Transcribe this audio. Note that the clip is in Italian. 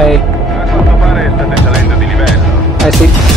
Ehi. Hey. A quanto pare state salendo di livello. Eh sì.